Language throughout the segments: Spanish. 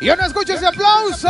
Yo no escucho ese aplauso.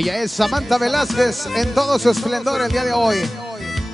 Ella es Samantha Velázquez en todo su esplendor el día de hoy.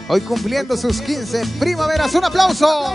Hoy cumpliendo sus 15 primaveras. ¡Un aplauso!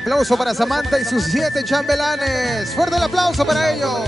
Aplauso para Samantha y sus siete chambelanes. Fuerte el aplauso para ellos.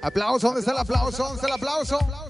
Aplauso, ¿dónde está el aplauso? ¿Dónde está el aplauso?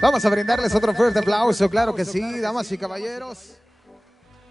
Vamos a brindarles otro fuerte aplauso, claro que sí, damas y caballeros.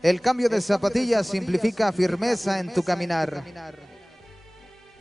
El cambio de zapatillas simplifica firmeza en tu caminar.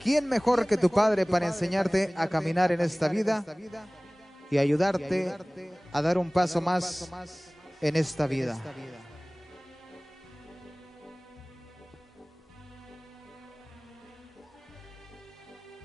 ¿Quién mejor que tu padre para enseñarte a caminar en esta vida y ayudarte a dar un paso más en esta vida?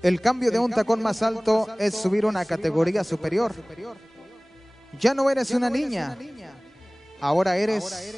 El cambio de un tacón más alto es subir una categoría superior. Ya no eres una niña, ahora eres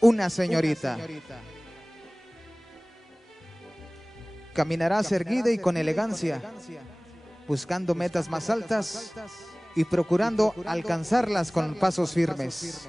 una señorita. Caminarás erguida y con elegancia, buscando metas más altas y procurando alcanzarlas con pasos firmes.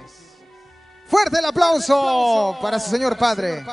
Fuerte el aplauso para su señor padre.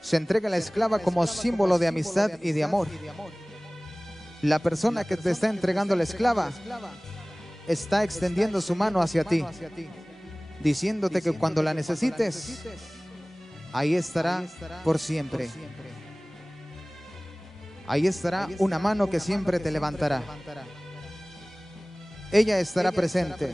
Se entrega la esclava como símbolo de amistad y de amor. La persona que te está entregando la esclava está extendiendo su mano hacia ti, diciéndote que cuando la necesites, ahí estará por siempre. Ahí estará una mano que siempre te levantará. Ella estará presente.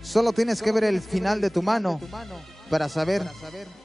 Solo tienes que ver el final de tu mano para saber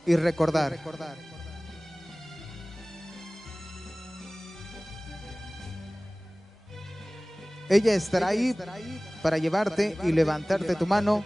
y recordar. Ella estará ahí para llevarte y levantarte tu mano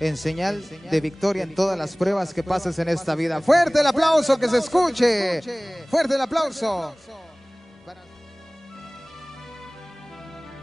en señal de victoria en todas las pruebas que pases en esta vida. Fuerte el aplauso, que se escuche. Fuerte el aplauso.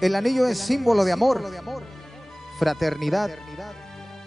El anillo es símbolo de amor, fraternidad,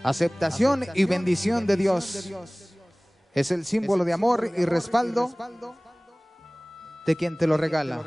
aceptación y bendición de Dios. Es el símbolo de amor y respaldo de quien te lo regala.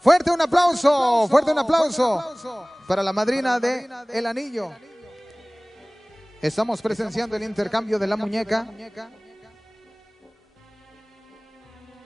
Fuerte un aplauso, fuerte un aplauso para la madrina de El Anillo. Estamos presenciando el intercambio de la muñeca.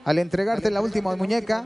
Al entregarte la última muñeca,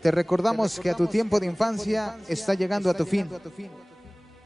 te recordamos que a tu tiempo de infancia está llegando a tu fin.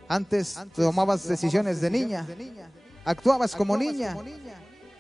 Antes tomabas decisiones de niña, actuabas como niña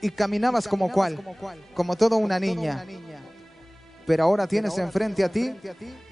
y caminabas como cual, como toda una niña pero ahora tienes enfrente a ti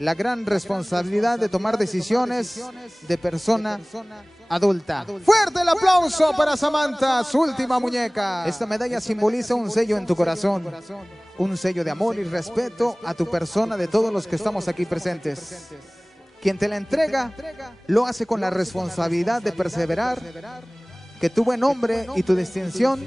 la gran responsabilidad de tomar decisiones de persona adulta. Fuerte el aplauso para Samantha, su última muñeca. Esta medalla simboliza un sello en tu corazón, un sello de amor y respeto a tu persona de todos los que estamos aquí presentes. Quien te la entrega lo hace con la responsabilidad de perseverar que tu buen nombre y tu distinción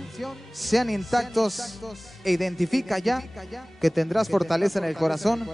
sean intactos e identifica ya que tendrás fortaleza en el corazón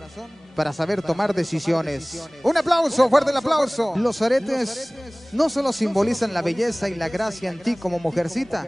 para saber tomar decisiones. Un aplauso, fuerte el aplauso. Los aretes no solo simbolizan la belleza y la gracia en ti como mujercita,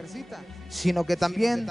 sino que también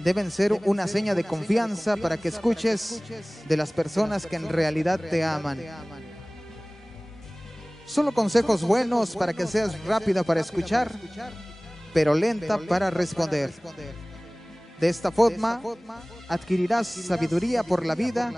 deben ser una seña de confianza para que escuches de las personas que en realidad te aman. Solo consejos buenos para que seas rápida para escuchar, pero lenta para responder. De esta forma adquirirás sabiduría por la vida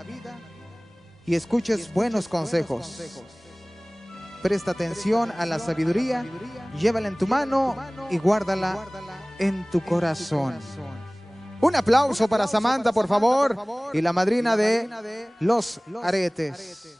y escuches buenos consejos. Presta atención a la sabiduría, llévala en tu mano y guárdala en tu corazón. Un aplauso para Samantha, por favor, y la madrina de los aretes.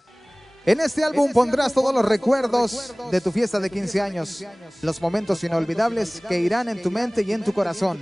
En este álbum pondrás todos los recuerdos de tu fiesta de 15 años, los momentos inolvidables que irán en tu mente y en tu corazón.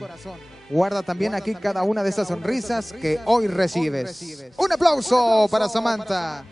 Guarda también aquí cada una de esas sonrisas que hoy recibes. Un aplauso para Samantha.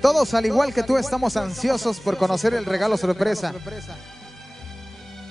Todos, al igual que tú, estamos ansiosos por conocer el regalo sorpresa.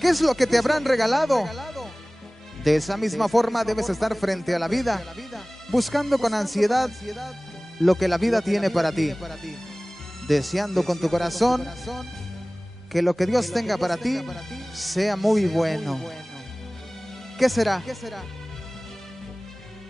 ¿Qué es lo que te habrán regalado? De esa misma forma debes estar frente a la vida, buscando con ansiedad lo que la vida tiene para ti deseando con tu corazón que lo que Dios tenga para ti sea muy bueno. ¿Qué será?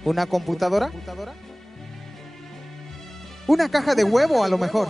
¿Una computadora? ¿Una caja de huevo a lo mejor?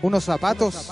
¿Unos zapatos?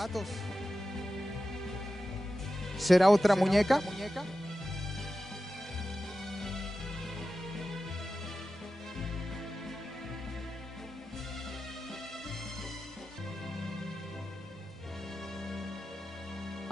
¿Será otra muñeca?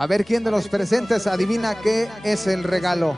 A ver quién de los presentes adivina qué es el regalo.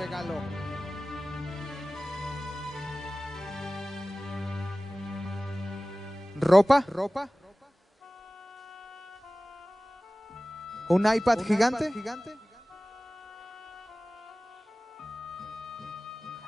¿Ropa? ¿Ropa? ¿Un iPad gigante?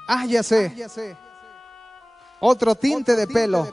Ah, ya sé. Otro tinte de pelo.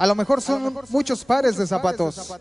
A lo mejor son muchos pares de zapatos.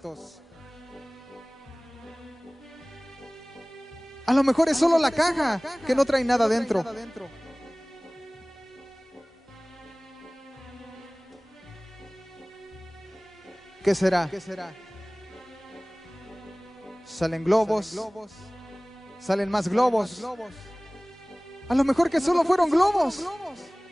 A lo mejor es solo la caja que no trae nada dentro. ¿Qué será? Salen globos. Salen más globos. A lo mejor que solo fueron globos.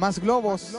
Más globos.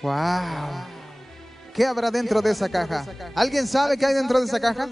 Wow. ¿Qué habrá dentro de esa caja? ¿Alguien sabe qué hay dentro de esa caja?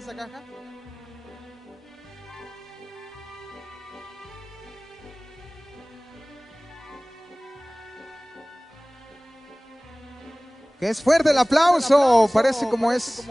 Que es fuerte el aplauso. Parece como es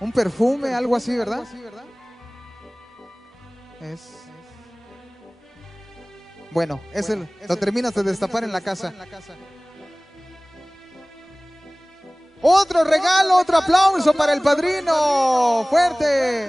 un perfume, algo así, ¿verdad? Es Bueno, es el, lo terminas de destapar en la casa. Otro regalo, otro aplauso para el padrino. Fuerte.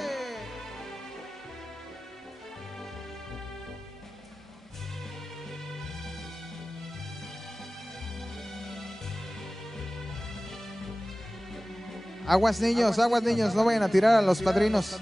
Aguas niños, aguas niños, no vayan a tirar a los padrinos.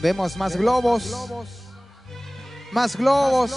Vemos más globos. Más globos.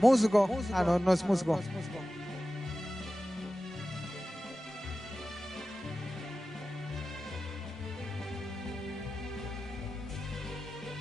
Musgo. Ah, no, no es musgo.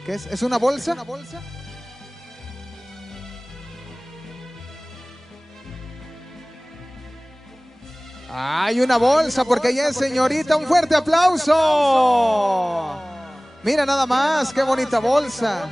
¿Qué es? ¿Es una bolsa? ¿Una bolsa? Hay una bolsa porque ya es señorita. Un fuerte aplauso. Mira nada más, qué bonita bolsa.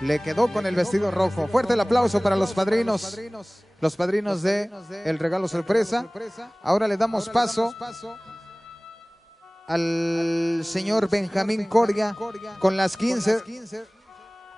Le quedó con el vestido rojo. Fuerte el aplauso para los padrinos. Los padrinos de El Regalo Sorpresa. Ahora le damos paso al señor Benjamín Coria con las 15.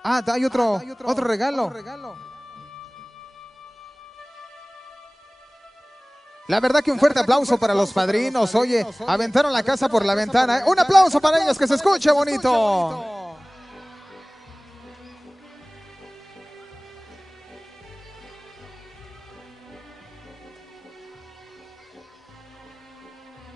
Ah, hay otro, otro regalo. La verdad que un fuerte aplauso para los padrinos. Oye, aventaron la casa por la ventana. Un aplauso para ellos, que se escuche bonito.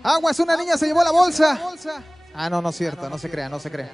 Aguas, una niña se llevó la bolsa. Ah, no, no es cierto, no se crea, no se crea.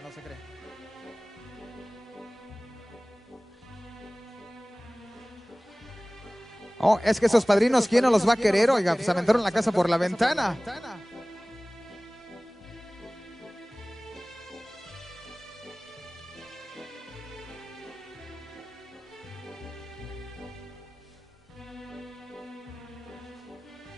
Oh, es que esos padrinos, ¿quién no los va a querer? Oiga, pues aventaron la casa por la ventana.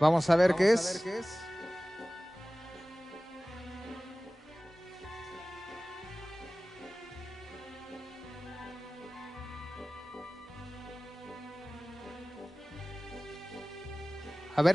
Vamos a ver qué es. A ver,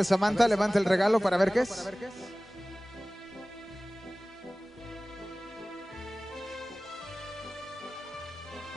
Samantha, levanta el regalo para ver qué es.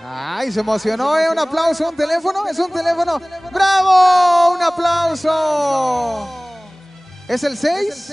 Ay, se emocionó, ¿eh? Un aplauso, un teléfono, es un teléfono. ¡Bravo! Un aplauso. ¿Es el 6?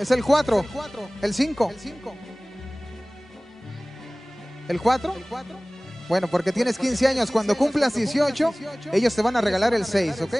¿Es el 4? ¿El 5? ¿El 4? Bueno, porque tienes 15 años. Cuando cumplas 18, ellos te van a regalar el 6, ¿ok?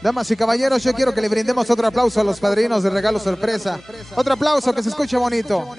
Damas y caballeros, yo quiero que le brindemos otro aplauso a los padrinos de regalo sorpresa. Otro aplauso que se escuche bonito.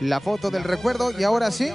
La foto del recuerdo y ahora sí.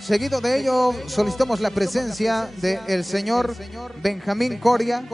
Seguido de ello, solicitamos la presencia del señor Benjamín Coria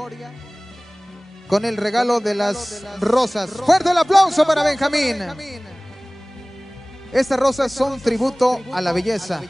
con el regalo de las rosas. Fuerte el aplauso para Benjamín. Estas rosas son tributo a la belleza.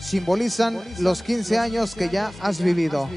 Simbolizan los 15 años que ya has vivido.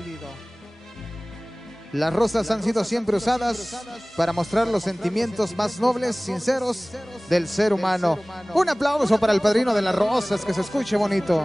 Las rosas han sido siempre usadas para mostrar los sentimientos más nobles, sinceros del ser humano. Un aplauso para el padrino de las rosas, que se escuche bonito.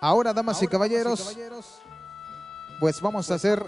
Ahora, damas y caballeros, pues vamos a hacer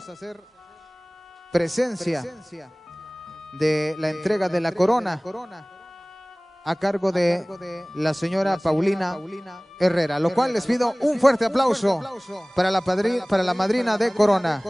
presencia de la entrega de la corona a cargo de la señora Paulina Herrera, lo cual les pido un fuerte aplauso para la, para la madrina de corona.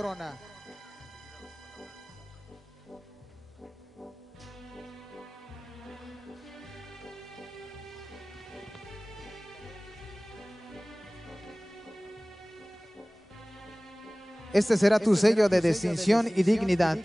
Este será tu sello de distinción y dignidad.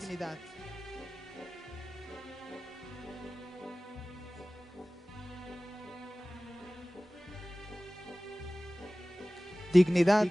Dignidad,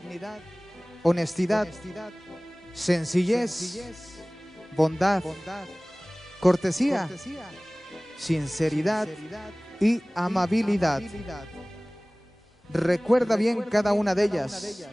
honestidad, sencillez, bondad, cortesía, sinceridad y amabilidad. Recuerda bien cada una de ellas,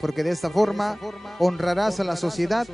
porque de esta forma honrarás a la sociedad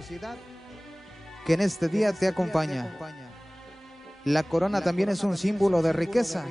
que en este día te acompaña. La corona también es un símbolo de riqueza,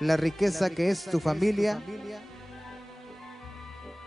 la riqueza que es tu familia,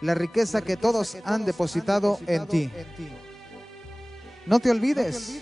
la riqueza que todos han depositado en ti. No te olvides,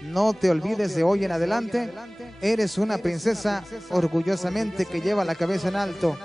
no te olvides de hoy en adelante, eres una princesa orgullosamente que lleva la cabeza en alto.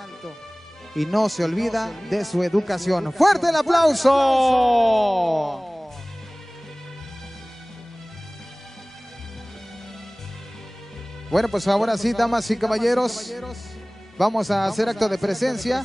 y no se olvida de su educación. ¡Fuerte el aplauso! Bueno, pues ahora sí, damas y caballeros, vamos a hacer acto de presencia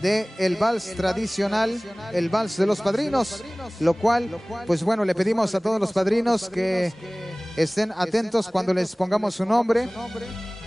de el vals tradicional, el vals de los padrinos, lo cual, pues bueno, le pedimos a todos los padrinos que estén atentos cuando les pongamos su nombre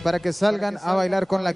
para que salgan a bailar con la